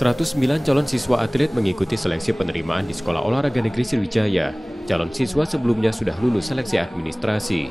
109 calon siswa atlet mengikuti seleksi penerimaan di Sekolah Olahraga Negeri Sriwijaya. Calon siswa sebelumnya sudah lulus seleksi administrasi.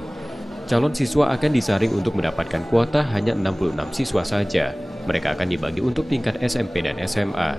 Calon siswa akan disaring untuk mendapatkan kuota hanya 66 siswa saja. Mereka akan dibagi untuk tingkat SMP dan SMA.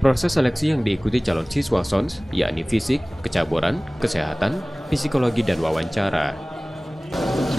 Proses seleksi yang diikuti calon siswa SONS, yakni fisik, kecaburan, kesehatan, psikologi, dan wawancara.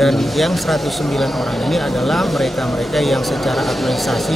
Dan yang 109 orang ini adalah mereka-mereka yang secara administrasi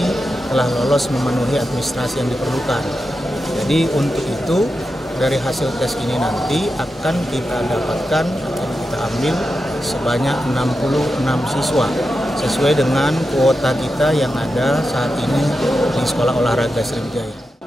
telah lolos memenuhi administrasi yang diperlukan. Jadi untuk itu dari hasil tes ini nanti akan kita dapatkan akan kita ambil sebanyak 66 siswa sesuai dengan kuota kita yang ada saat ini di Sekolah Olahraga Sriwijaya.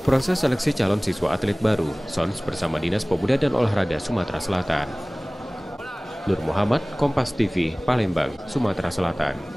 Proses seleksi calon siswa atlet baru, SONS bersama Dinas Pemuda dan Olahraga Sumatera Selatan. Nur Muhammad, Kompas TV, Palembang, Sumatera Selatan.